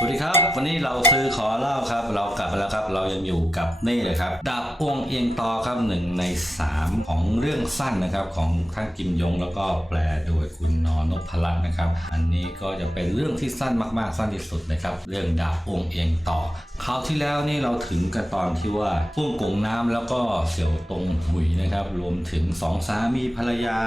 สวัสดีครับ วันนี้เราซื้อขอเล่าครับ เรากลับมาแล้วครับ เรายังอยู่กับนี่เลยครับดาบอวงเอียงตอครับหนึ่งในสามของเรื่องสั้นนะครับ ของท่านกิมยงแล้วก็แปลโดยคุณนอนพลัตน์นะครับ อันนี้ก็จะเป็นเรื่องที่สั้นมากๆสั้นที่สุดนะครับ เรื่องดาบอวงเอียงตอ ราวที่แล้วนี่เราถึงกันตอนที่ว่าพุ่งกงน้ำแล้วก็เสี่ยวตงหุยนะครับ รวมถึงสองสามีภรรยา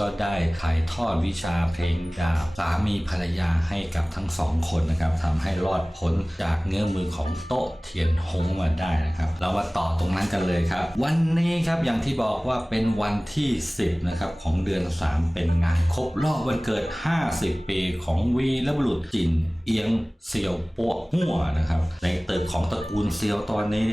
ก็ได้ถ่ายทอดวิชาเพลงดาบสามีภรรยาให้กับทั้งสองคนนะครับทำให้รอดพ้นจากเงื้อมือของโต๊ะเทียนหงมาได้นะครับ เรามาต่อตรงนั้นกันเลยครับ วันนี้ครับอย่างที่บอกว่าเป็นวันที่ 10นะครับของเดือน 3 เป็นงานครบรอบวันเกิด 50 ปีของวีรบุรุษจินเอียงเซียวปัวหัวนะครับในตึกของตระกูลเซียวตอนนี้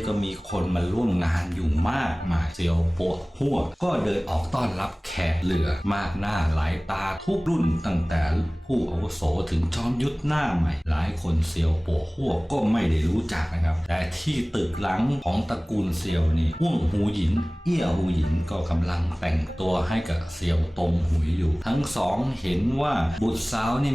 ก็มีคนมาร่วมงานอยู่มากมายเซียวปัวหัวก็เดินออกต้อนรับแขกเหลือมากหน้าหลายตาทุกรุ่นตั้งแต่ผู้อาวุโสถึงจอมยุทธหน้าใหม่ หลายคนเซียวปัวหัวก็ไม่ได้รู้จักนะครับ แต่ที่ตึกหลังของตระกูลเซียวนี่อ้วงหูหยิน เอี้ยหูหยินก็กำลังแต่งตัวให้กับเซียวตงหุยอยู่ ทั้งสองเห็นว่าบุตรสาวนี่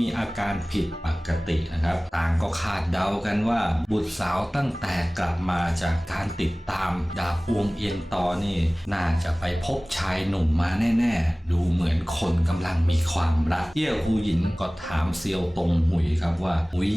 มีอาการผิดปกตินะครับ ต่างก็คาดเดากันว่าบุตรสาวตัั้งแต่กลับมาจากการติดตามดาบอวงเอียงตอนี่ น่าจะไปพบชายหนุ่มมาแน่ๆ ดูเหมือนคนกำลังมีความรักเอี้ยหูหยินก็ถามเซียวตงหุยครับว่า หุย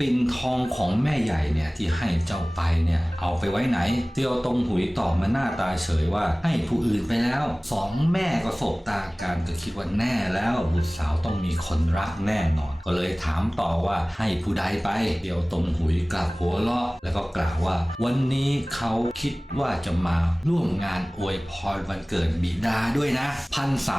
ปิ่นทองของแม่ใหญ่เนี่ยที่ให้เจ้าไปเนี่ยเอาไปไว้ไหนเซียวตงหุยตอบมาหน้าตาเฉยว่าให้ผู้อื่นไปแล้วสองแม่ก็สบตากันก็คิดว่าแน่แล้วบุตรสาวต้องมีคนรักแน่นอน ก็เลยถามต่อว่าให้ผู้ใดไปเซียวตงหุยกลับหัวเราะแล้วก็กล่าวว่า วันนี้เขาคิดว่าจะมาร่วมงานอวยพรวันเกิดบิดาด้วยนะ พันสา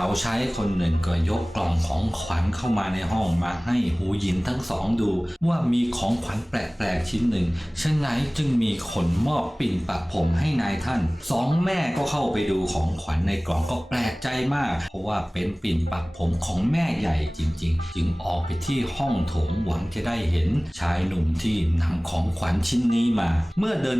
วใช้คนหนึ่งก็ยกกล่องของขวัญเข้ามาในห้องมาให้หูหยินทั้งสองดู ว่ามีของขวัญแปลกๆชิ้นหนึ่งฉะไหนจึงมีคนมอบปิ่นปักผมให้นายท่าน สองแม่ก็เข้าไปดูของขวัญในกล่องก็แปลกใจมาก เพราะว่าเป็นปิ่นปักผมของแม่ใหญ่จริง ๆ จึงออกไปที่ห้องโถงหวังจะได้เห็นชายหนุ่มที่นำของขวัญชิ้นนี้มา เมื่อเดิน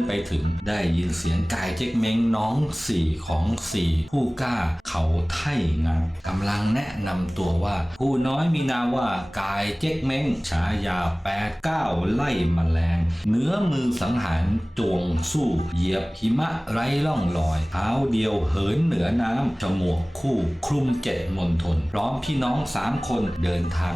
ไปถึงได้ยินเสียงกายเจ๊กเม้งน้องสี่ของสี่ผู้กล้าเขาไท่งามกำลังแนะนำตัวว่า ผู้น้อยมีนามว่ากายเจ๊กเม้งฉายาแปดเก้าไล่มแมลงเนื้อมือสังหารจวงสู้เหยียบหิมะไร้ร่องรอยเท้าเดียวเหินเหนือน้ำจมูกคู่คลุมเจ็ดมณฑลพร้อมพี่น้องสามคนเดินทาง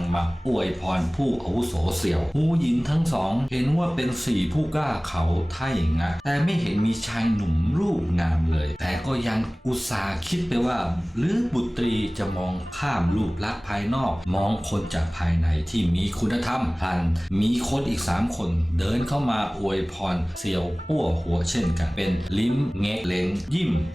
มาอวยพรผู้อาวุโสเสี่ยวหูหญินทั้งสอง เห็นว่าเป็นสี่ผู้กล้าเขาไท่งะแต่ไม่เห็นมีชายหนุ่มรูปงามเลย แต่ก็ยังอุตส่าห์คิดไปว่า หรือบุตรีจะมองข้ามรูปลักษณ์ภายนอก มองคนจากภายในที่มีคุณธรรมพันมีคนอีกสามคน เดินเข้ามาอวยพรเสียวปั้วหัวเช่นกันเป็นลิ้มเงะเลงยิ้ม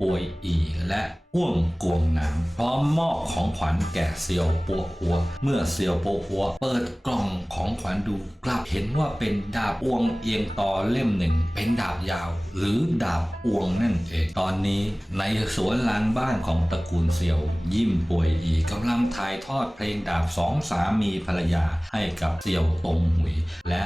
ป่วยอีและ อ้วงกวงน้ำพร้อมมอบของขวัญแก่เซียวปัวหัว เมื่อเซียวปัวหัว เปิดกล่องของขวัญดูกลับเห็นว่าเป็นดาบอวงเอียงต่อเล่มหนึ่ง เป็นดาบยาว หรือดาบอวงนั่นเองตอนนี้ในสวนลานบ้านของตระกูลเซียว ยิ้มป่วยอีกำลังถ่ายทอดเพลงดาบสองสามีภรรยาให้กับเซียวตงหุย และ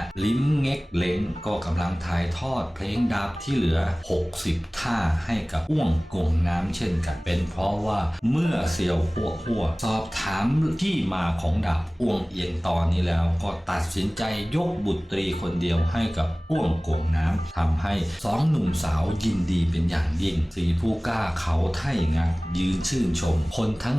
ลิ้มเง็กเล้งก็กำลังถ่ายทอดเพลงดาบที่เหลือ 60 ท่าให้กับอ้วงกงน้ำเช่นกันเป็นเพราะว่าเมื่อเซียวปัวหัวสอบถามที่มาของดาบอ้วงเอียงตอนนี้แล้ว ก็ตัดสินใจยกบุตรีคนเดียวให้กับอ้วงกงน้ำทำให้สองหนุ่มสาวยินดีเป็นอย่างยิ่ง สีผู้กล้าเขาไท่งามยืนชื่นชม คนทั้ง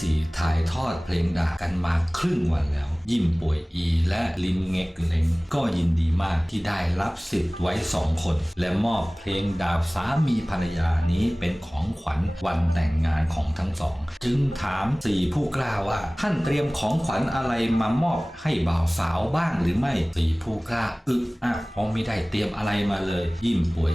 สี่ถ่ายทอดเพลงดาบกันมาครึ่งวันแล้ว ยิ้มป่วยอี และลิมเง็กเล้งก็ยินดีมากที่ได้รับสิทธิ์ไว้สองคน และมอบเพลงดาบสามีภรรยานี้เป็นของขวัญวันแต่งงานของทั้งสอง จึงถามสี่ผู้กล้าว่า ท่านเตรียมของขวัญอะไรมามอบให้บ่าวสาวบ้างหรือไม่สี่ผู้กล้าอึกอักเพราะไม่ได้เตรียมอะไรมาเลย ยิ้มป่วย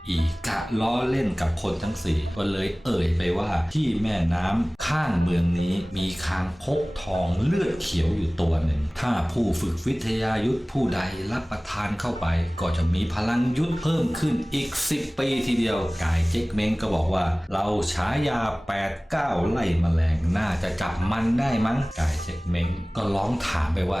อีกะล้อเล่นกับคนทั้งสี่ก็เลยเอ่ยไปว่าที่แม่น้ำข้างเมืองนี้มีคางคกทองเลือดเขียวอยู่ตัวหนึ่งถ้าผู้ฝึกวิทยายุทธผู้ใดรับประทานเข้าไป ก็จะมีพลังยุทธเพิ่มขึ้นอีก 10 ปีทีเดียวกายเจ๊กเม้งก็บอกว่า เราฉายา 8 9 ไล่แมลงน่าจะจับมันได้มั้งกายเจ๊กเม้งก็ร้องถามไปว่า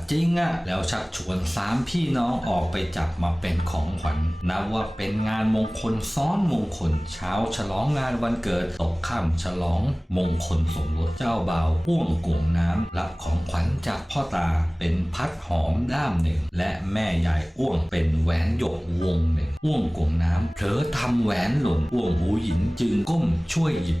จริงอะแล้วชักชวนสามพี่น้องออกไปจับมาเป็นของขวัญนับว่าเป็นงานมงคลซ้อนมงคล เช้าฉลองงานวันเกิดตกค่ำฉลองมงคลสมรสเจ้าบ่าวพ่วงกวงน้ำรับของขวัญจากพ่อตาเป็นพัดหอมด้ามหนึ่ง และแม่ยายอ้วงเป็นแหวนหยกวงหนึ่งอ้วงกงน้ำเผลอทำแหวนหล่นอ้วงหูหยินจึงก้มช่วยหยิบ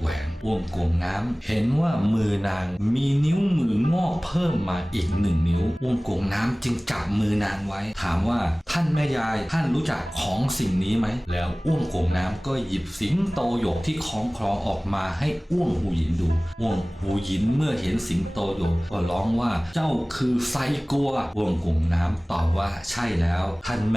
แหวนอ้วงกงน้ำเห็นว่ามือนางมีนิ้วมืองอกเพิ่มมาอีกหนึ่งนิ้วอ้วงกงน้ำจึงจับมือนางไว้ ถามว่าท่านแม่ยายท่านรู้จักของสิ่งนี้ไหม แล้วอ้วงกงน้ำก็หยิบสิงโตหยกที่คล้องคลอออกมาให้อ้วงหูหยินดูอ้วงหูหยินเมื่อเห็นสิงโตหยกก็ร้องว่าเจ้าคือไซกัวอ้วงกงน้ำตอบว่าใช่แล้วท่านแ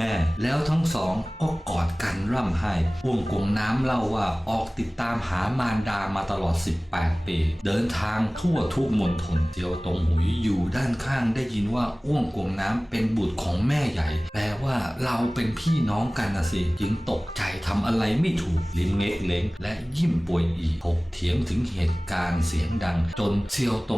ม่ แล้วทั้งสองก็กอดกันร่ำไห้อ้วงกุงน้ำเล่าว่าออกติดตามหามารดามาตลอด 18 ปี เดินทางทั่วทุกมณฑลเจียวตงหุยอยู่ด้านข้างได้ยินว่าอ้วงกงน้ำเป็นบุตรของแม่ใหญ่ แปลว่าเราเป็นพี่น้องกันนะสิ จึงตกใจทำอะไรไม่ถูกลิ้มเง็กเล้งและยิ้มป่วยอีกถกเถียงถึงเหตุการณ์เสียงดัง จนเซียวต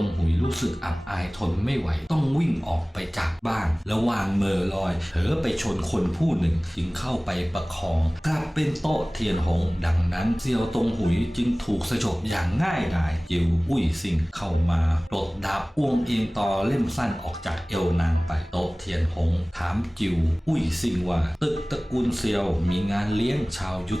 งหุยรู้สึกอับอายทนไม่ไหวต้องวิ่งออกไปจากบ้านแล้ววางเมอลอยเผลอไปชนคนผู้หนึ่ง จึงเข้าไปประคองกลับเป็นโต๊ะเทียนหง ดังนั้นเซียวตงหุยจึงถูกสยบอย่างง่ายดายจิวอุ้ยซิงเข้ามาปลดดาบอ้วงเอียงต่อเล่มสั้นออกจากเอวนางไปโต๊ะเทียนหง ถามจิวอุ้ยซิงว่า ตึกตระกูลเซียวมีงานเลี้ยงชาวยุท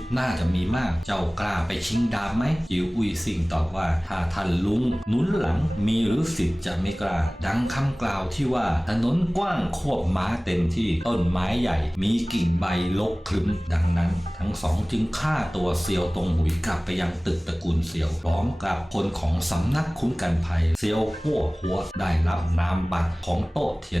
ธน่าจะมีมาก เจ้ากล้าไปชิงดาบไหมจิวอุ้ยซิงตอบว่าถ้าท่านลุงหนุนหลังมีหรือสิทธิ์จะไม่กล้าดังคำกล่าวที่ว่าถนนกว้างควบม้าเต็มที่ต้นไม้ใหญ่ มีกิ่งใบลกคลึ้มดังนั้น ทั้งสองจึงฆ่าตัวเซียวตรงหุยกลับไปยังตึกตระกูลเซียวพร้อมกับคนของสำนักคุ้มกันภัยเซียวพั่วหัวได้รับนามบัตรของโต๊ะเทีย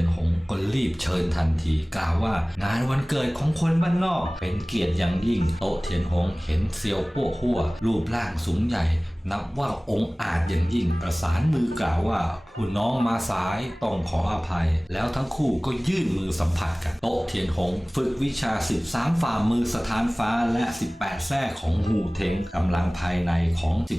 นหงก็รีบเชิญทันทีกล่าวว่างานวันเกิดของคนบ้านนอก เป็นเกียรติอย่างยิ่งโต๊ะเทียนหงเห็นเซียวพั่วหัวรูปร่างสูงใหญ่ นับว่าองค์อาจอย่างยิ่งประสานมือกล่าวว่า ผู้น้องมาสายต้องขออภัย แล้วทั้งคู่ก็ยื่นมือสัมผัสกัน โต๊ะเทียนหง ฝึกวิชา 13 ฝ่ามือสถานฟ้าและ 18แท้ของหูเทงกำลังภายในของ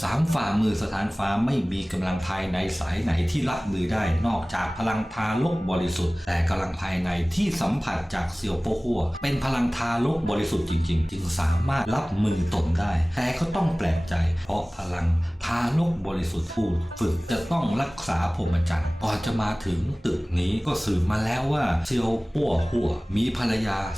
13 ฝ่ามือสถานฟ้าไม่มีกำลังภายในสายไหนที่รับมือได้นอกจากพลังทารกบริสุทธิ์ แต่กำลังภายในที่สัมผัสจากเซียวโปหัวเป็นพลังทารกบริสุทธิ์จริง ๆ จึงสามารถรับมือตนได้ แต่ก็ต้องแปลกใจ เพราะพลังทารกบริสุทธิ์ผู้ฝึกจะต้องรักษาพรหมจรรย์ก่อนจะมาถึงตึกนี้ก็สืบมาแล้วว่าเซียวปัวหัวมีภรรยา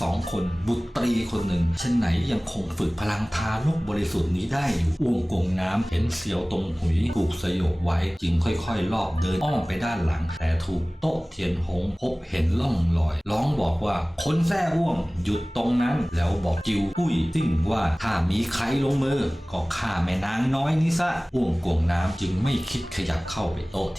สองคน บุตรีคนหนึ่งเช่นไหนยังคงฝึกพลังทารกบริสุทธิ์นี้ได้อยู่อ้วงกงน้ำเห็นเซียวตรงหุยถูกสยบไว้จึงค่อยๆ ลอบเดินอ้อมไปด้านหลัง แต่ถูกโต๊ะเทียนหงพบเห็นล่องลอย ร้องบอกว่าคนแท้อ้วงหยุดตรงนั้น แล้วบอกจิวปุ้ยซิ่งว่าถ้ามีใครลงมือก็ฆ่าแม่นางน้อยนี้ซะอ้วงกงน้ำจึงไม่คิดขยับเข้าไปโต๊ะเ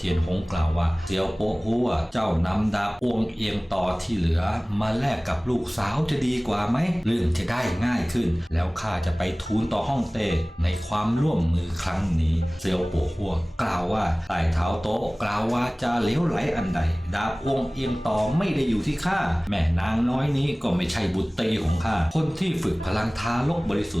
ทียนหงกล่าวว่าเซียวโปะหัวเจ้านำดาบอวงเอียงต่อที่เหลือ มาแลกกับลูกสาวจะดีกว่าไหมเรื่องจะได้ง่ายขึ้น แล้วข้าจะไปทูลต่อห้องเต้ในความร่วมมือครั้งนี้เซียวโปะหัวกล่าวว่าใต้เท้าโต๊ะกล่าวว่าจะเหลวไหลอันใด ดาบอวงเอียงต่อไม่ได้อยู่ที่ข้าแม่นางน้อยนี้ก็ไม่ใช่บุตรีของข้าคนที่ฝึกพลังทารกบริสุ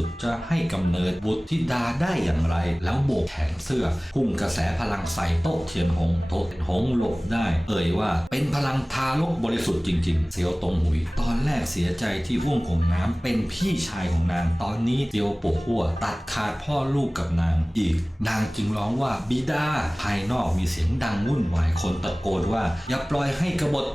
ทธิ์จะให้กำเนิดบุตรธิดาได้อย่างไร แล้วโบกแขนเสื้อพุ่งกระแสพลังใส่โต๊ะเทียนหงโตะเทียนหงหลบได้ เอ่ยว่าเป็นพลังทารกบริสุทธิ์จริง ๆ เซียวตงหุย ตอนแรกเสียใจที่อ้วงของน้ำเป็นพี่ชายของนาง ตอนนี้เตียวโปหัวตัดขาดพ่อลูกกับนางอีก นางจึงร้องว่าบิดาภายนอกมีเสียงดังวุ่นวายคนตะโกนว่า อย่าปล่อยให้กบฏ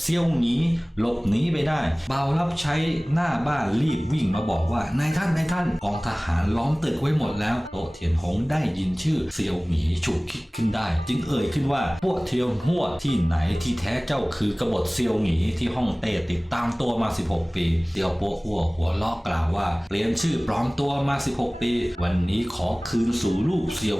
เซียวหนีหลบหนีไปได้ เบารับใช้หน้าบ้านรีบวิ่งมาบอกว่านายท่านนายท่านกองทหารล้อมตึกไว้หมดแล้ว โตเทียนหงได้ยินชื่อเซียวหมีฉุกคิดขึ้นได้ จึงเอ่ยขึ้นว่าพวกเทียวหัวที่ไหนที่แท้เจ้าคือกบฏเซียวหมีที่ห้องเต้ติดตามตัวมา 16 ปี เตียวโปะหัวหัวลอกล่าวว่า เปลี่ยนชื่อปลอมตัวมา 16 ปี วันนี้ขอคืนสู่รูปเซียว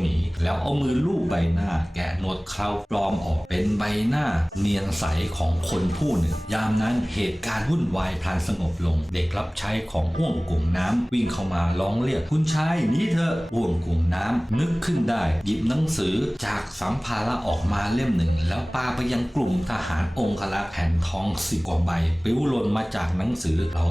หมีแล้วเอามือลูบใบหน้า แกะหนวดเคราปลอมออกเป็นใบหน้า เนียนใสของคนผู้หนึ่ง ยามนั้นเหตุการณ์วุ่นวายพลันสงบลง เด็กรับใช้ของอ้วงกุ่งน้ำวิ่งเข้ามาร้องเรียกคุณชายนี้เถอะอ้วงกุ่งน้ำนึกขึ้นได้ หยิบหนังสือจากสัมภาระออกมาาเล่มหนึ่ง แล้วปาไปยังกลุ่มทหารองครักษ์แผ่นทองสิบกว่าใบปลิวหล่นมาจากหนังสือเรา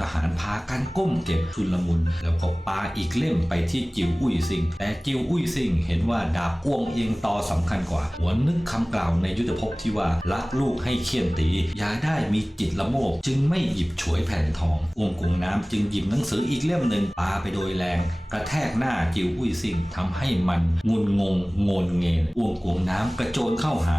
ทหารพากันก้มเก็บชุละมุน แล้วก็ปาอีกเล่มไปที่จิวอุ้ยซิงแต่จิวอุ้ยซิงเห็นว่าดาบอ้วงเอียงตอสำคัญกว่า หัวนึกคำกล่าวในยุทธภพที่ว่ารักลูกให้เคี่ยนตีอย่าได้มีจิตละโมบจึงไม่หยิบฉวยแผ่นทองอ้วงกุงน้ำจึงหยิบหนังสืออีกเล่มหนึ่งปาไปโดยแรง กระแทกหน้าจิวอุ้ยซิงทำให้มันงุนงงงนเงนอ้วงกวงน้ำกระโจนเข้าหา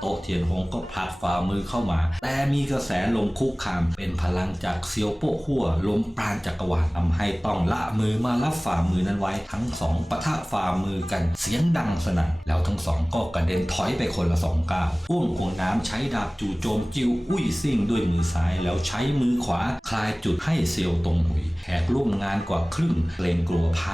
โต๊ะเทียนหงก็ผลักฝ่ามือเข้ามา แต่มีกระแสลมคุกคามเป็นพลังจากเซียวโป้หัวลมปราณจักรวาลทำให้ต้องละมือมารับฝ่ามือนั้นไว้ทั้งสองปะทะฝ่ามือกันเสียงดังสนั่นแล้วทั้งสองก็กระเด็นถอยไปคนละสองก้าวอ้วงกวงน้ำใช้ดาบจู่โจมจิวอุ้ยซิ่งด้วยมือซ้ายแล้วใช้มือขวาคลายจุดให้เซียวตรงหุยแขกร่วมงานกว่าครึ่งเกรงกลัวพา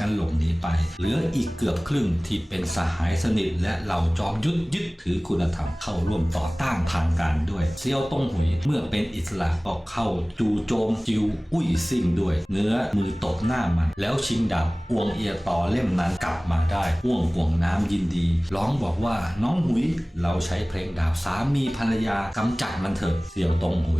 กันหลบหนีไป เหลืออีกเกือบครึ่งที่เป็นสหายสนิท และเหล่าจอมยุทธยึดถือคุณธรรมเข้าร่วมต่อต้านทางการด้วยเซียวตงหุยเมื่อเป็นอิสระก็เข้าจูโจมจิวอุ้ยซิ่งด้วยเงื้อมือตบหน้ามัน แล้วชิงดาบอวงเอียต่อเล่มนั้นกลับมาได้อ้วงกวงน้ำยินดี ร้องบอกว่าน้องหุยเราใช้เพลงดาบสามีภรรยากำจัดมันเถอะเสียวตงหุ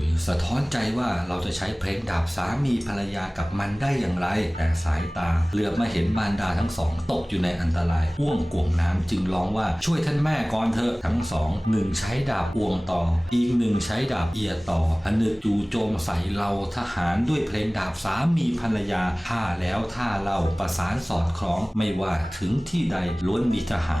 ย สะท้อนใจว่าเราจะใช้เพลงดาบสามีภรรยากับมันได้อย่างไร แต่สายตาเหลือบมาเห็นมารดาทั้งสอง ตกอยู่ในอันตราย อ้วงกวงน้ำจึงร้องว่าช่วยท่านแม่ก่อนเถอะทั้งสองหนึ่งใช้ดาบอ้วงต่อ อีกหนึ่งใช้ดาบเอียต่ออันนึกจู่โจมใส่เราทหารด้วยเพลงดาบสามีภรรยาท่าแล้วท่าเล่าประสานสอดคล้องไม่ว่าถึงที่ใดล้วนมีทหา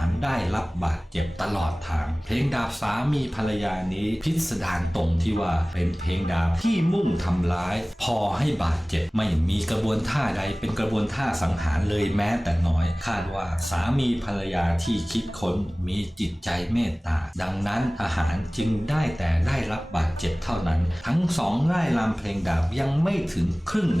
รได้รับบาดเจ็บตลอดทาง เพลงดาบสามีภรรยานี้พิสดารตรงที่ว่าเป็นเพลงดาบที่มุ่งทำร้าย พอให้บาดเจ็บไม่มีกระบวนท่าใดเป็นกระบวนท่าสังหารเลยแม้แต่น้อย คาดว่าสามีภรรยาที่คิดค้นมีจิตใจเมตตา ดังนั้นทหารจึงได้แต่ได้รับบาดเจ็บเท่านั้น ทั้งสองไล่ลามเพลงดาบยังไม่ถึงครึ่งห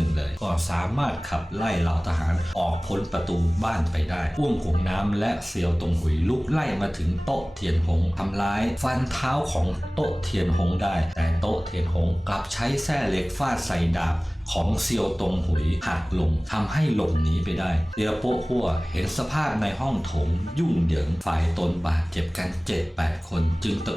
นึ่งเลย ก็สามารถขับไล่เหล่าทหารออก พ้นประตูบ้านไปได้ อ้วงกวงน้ำและเซียวตงหุยลุกไล่มาถึงโต๊ะเทียนหงทำร้าย ฟันเท้าของโต๊ะเทียนหงได้ แต่โต๊ะเทียนหงกลับใช้แส้เหล็กฟาดใส่ดาบของเซียวตงหุยหักลงทำให้หลบหนีไปได้เดียโป้หัวเห็นสภาพในห้องโถงยุ่งเหยิงฝ่ายตนบาดเจ็บกันเจ็ดแปดคน จึงตะ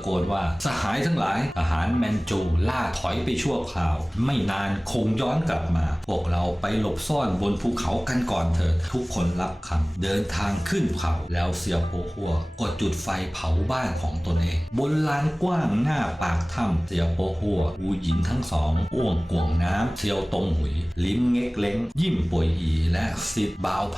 โกนว่าสหายทั้งหลายทหารแมนจูล่าถอยไปชั่วคราว ไม่นานคงย้อนกลับมา พวกเราไปหลบซ่อนบนภูเขากันก่อนเถิดทุกคนรับคำเดินทางขึ้นเขาแล้วเซียวโป้หัวก็จุดไฟเผาบ้านของตนเอง บนลานกว้างหน้าปากถ้ำเซียวโป้หัวอูหยินทั้งสองอ้วงกวงน้ำเซียวตรงหุย ลิ้มเง็กเล้ง ยิ้มป่วยอีและสิทธิ์บ่าวไ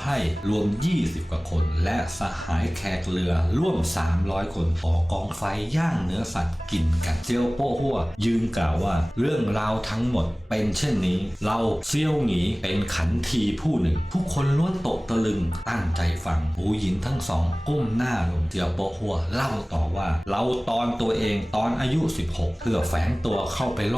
พ่รวม 20 กว่าคน และสหายแขกเรือร่วม 300 คนก่อกองไฟย่างเนื้อสัตว์กินกันเซียวโป้หัวยืนกล่าวว่า เรื่องราวทั้งหมดเป็นเช่นนี้ เราเซียวหงีเป็นขันทีผู้หนึ่งผู้คนล้วนตกตะลึงตั้งใจฟังหูหยินทั้งสองก้มหน้าลงเซียวโปหัวเล่าต่อว่า เราตอนตัวเองตอนอายุ 16 เพื่อแฝงตัวเข้าไปร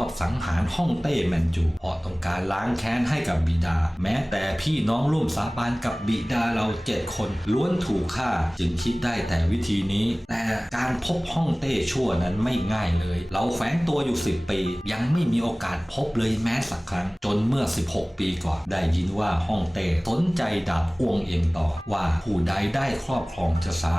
อบสังหารฮ่องเต้แมนจูเพราะต้องการล้างแค้นให้กับบิดา แม้แต่พี่น้องร่วมสาบานกับบิดาเราเจ็ดคนล้วนถูกฆ่าจึงคิดได้แต่วิธีนี้ แต่การพบฮ่องเต้ชั่วนั้นไม่ง่ายเลย เราแฝงตัวอยู่ 10 ปี ยังไม่มีโอกาสพบเลยแม้สักครั้ง จนเมื่อ 16 ปีก่อนได้ยินว่าฮ่องเต้สนใจดาบอ้วงเอียงต่อ ว่าผู้ใดได้ครอบครองจะสา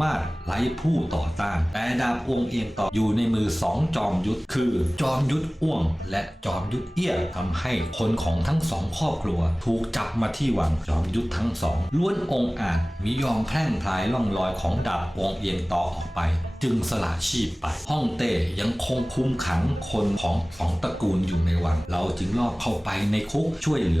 มารถไล่ผู้ต่อต้าน แต่ดาบอ้วงเอียงต่ออยู่ในมือสองจอมยุทธคือ จอมยุทธอ้วง และจอมยุทธเอี้ยทำให้คนของทั้งสองครอบครัว ถูกจับมาที่วังจอมยุทธทั้งสองล้วนองค์อาจมิยอมแพร่งพลายล่องรอยของดาบอ้วงเอียงต่อออกไป จึงสละชีพไปฮ่องเต้ยังคงคุมขังคนของสองตระกูลอยู่ในวัง เราจึงลอบเข้าไปในคุกช่วยเหลื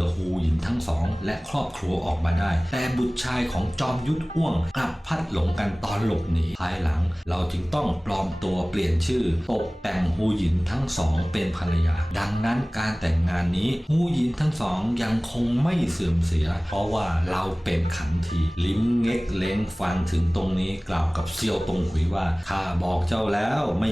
อฮูหยินทั้งสอง และครอบครัวออกมาได้ แต่บุตรชายของจอมยุทธอ้วงกลับพัดหลงกันตอนหลบหนีภายหลัง เราจึงต้องปลอมตัวเปลี่ยนชื่อตกแต่งฮูหยินทั้งสองเป็นภรรยา ดังนั้นการแต่งงานนี้ฮูหยินทั้งสองยังคงไม่เสื่อมเสีย เพราะว่าเราเป็นขันทีลิ้มเง็กเล้งฟังถึงตรงนี้กล่าวกับเซียวตงหุยว่าข้าบอกเจ้าแล้วไม่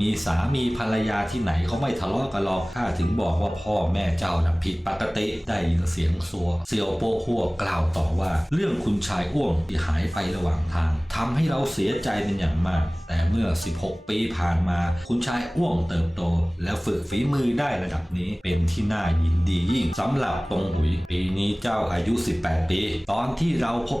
มีสามีภรรยาที่ไหนเขาไม่ทะเลาะกันหรอกข้าถึงบอกว่าพ่อแม่เจ้านะผิดปกติได้ยินเสียงซัวเซียวโป้หัวกล่าวต่อว่า เรื่องคุณชายอ้วงที่หายไประหว่างทางทำให้เราเสียใจเป็นอย่างมาก แต่เมื่อ 16 ปีผ่านมา คุณชายอ้วงเติบโต แล้วฝึกฝีมือได้ระดับนี้เป็นที่น่ายินดียิ่งสำหรับตรงหุย ปีนี้เจ้าอายุ 18 ปี ตอนที่เราพบ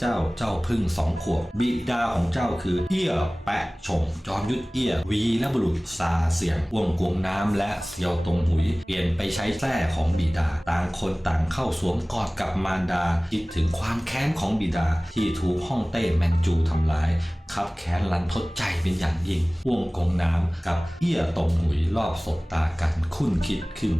เจ้าเจ้าพึ่งสองขวบบิดาของเจ้าคือ เอี้ยแปะชงจอมยุทธเอี้ยวีและบุรุษซาเสียงอ้วงกวงน้ำและเซียวตรงหุย เปลี่ยนไปใช้แส้ของบิดา ต่างคนต่างเข้าสวมกอดกับมารดาคิดถึงความแค้นของบิดาที่ถูกห้องเต้แมนจูทำร้าย คับแค้นรันทดใจเป็นอย่างยิ่งอ้วงกงน้ำกับเอี้ยตงหุยรอบศบตากันคุ้นคิดขึ้น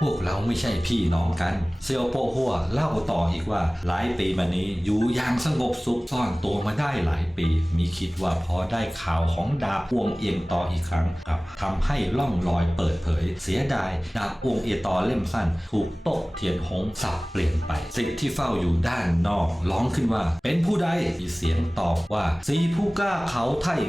พวกเราไม่ใช่พี่น้องกัน เซียวโปหัวเล่าต่ออีกว่าหลายปีมานี้อยู่อย่างสงบสุขซ่อนตัวมาได้หลายปี มีคิดว่าพอได้ข่าวของดาบวงเอียงต่ออีกครั้งกับทำให้ล่องลอยเปิดเผย เสียดายดาบวงเอียตอเล่มสั้น ถูกโต๊ะเทียนหงสับเปลี่ยนไปสิทธิ์ที่เฝ้าอยู่ด้านนอกร้องขึ้นว่า เป็นผู้ใดมีเสียงตอบว่าสีผู้กล้าเขาไทย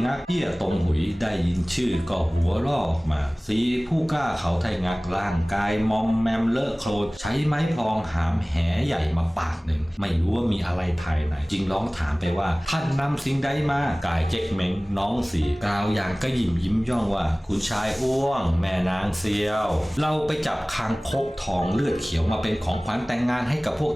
งักเอี้ยตรงหุยได้ยินชื่อก็หัวลอกมา สีผู้กล้าเขาไทยงักร่างกายมอมแมมเลอะโคลนใช้ไม้พลองหามแหใหญ่มาปากหนึ่ง ไม่รู้ว่ามีอะไรภายในจึงร้องถามไปว่า ท่านนำสิ่งใดมากายเจ๊กเม้งน้องสีกล่าวอย่างก็ยิ้มยิ้มย่องว่า คุณชายอ้วง แม่นางเซียว เราไปจับคางคกทองเลือดเขียวมาเป็นของขวัญแต่งงานให้กับพวก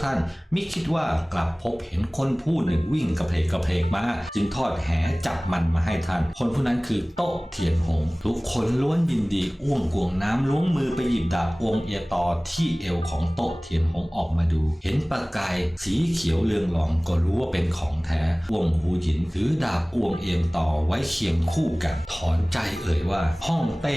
ท่าน มิคิดว่ากลับพบเห็นคนผู้หนึ่งวิ่งกระเพกกระเพกมา จึงทอดแหจับมันมาให้ท่าน คนผู้นั้นคือโต๊ะเทียนหง ทุกคนล้วนยินดีอ้วงกวงน้ำล้วงมือไปหยิบดาบอวงเอียตอที่เอวของโต๊ะเทียนหงออกมาดู เห็นประกายสีเขียวเรืองรองก็รู้ว่าเป็นของแท้อ้วงหูหยินถือดาบอวงเอียงต่อไว้เคียงคู่กัน ถอนใจเอ่ยว่า ห้องเต้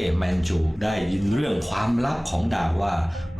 แมนจูได้ยินเรื่องความลับของดาบว่า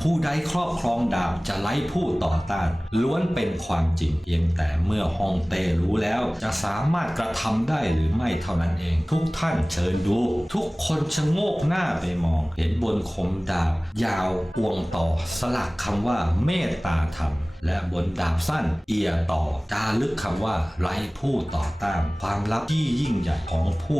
ผู้ใดครอบครองดาบจะไล่ผู้ต่อต้าน ล้วนเป็นความจริงเพียงแต่เมื่อฮองเต้รู้แล้ว จะสามารถกระทำได้หรือไม่เท่านั้นเอง ทุกท่านเชิญดู ทุกคนชะโงกหน้าไปมอง เห็นบนคมดาบ ยาวอวงต่อสลักคำว่าเมตตาธรรมและบนดาบสั้นเอียต่อจารึกคำว่าไร้ผู้ต่อต้านความลับที่ยิ่งใหญ่ของผู้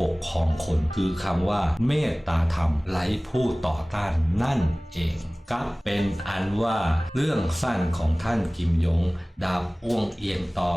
ปกครองคน คือคำว่าเมตตาธรรมไร้ผู้ต่อต้านนั่นเอง ก็เป็นอันว่าเรื่องสั้นของท่านกิมยง ดาบอ้วงเอียงต่อ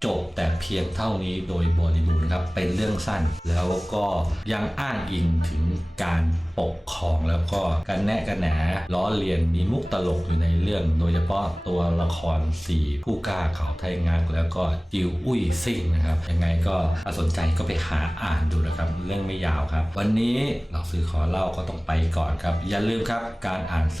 จบแต่เพียงเท่านี้โดยบริบูรณ์ครับเป็นเรื่องสั้น แล้วก็ยังอ้างอิงถึงการปกครองแล้วก็การแนะกันแหนล้อเลียนมีมุกตลกอยู่ในเรื่อง โดยเฉพาะตัวละครสี่ผู้กล้าเขาไทยงัก แล้วก็จิวอุ้ยซิ่งนะครับยังไงก็ถ้าสนใจก็ไปหาอ่านดูนะครับ เรื่องไม่ยาวครับ วันนี้เราซื้อขอเล่าก็ต้องไปก่อนครับ อย่าลืมครับการอ่านเส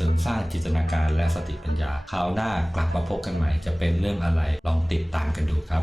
ริมสร้างจินตนาการและสติปัญญาคราวหน้ากลับมาพบกันใหม่จะเป็นเรื่องอะไรลองติดตามกันดูครับ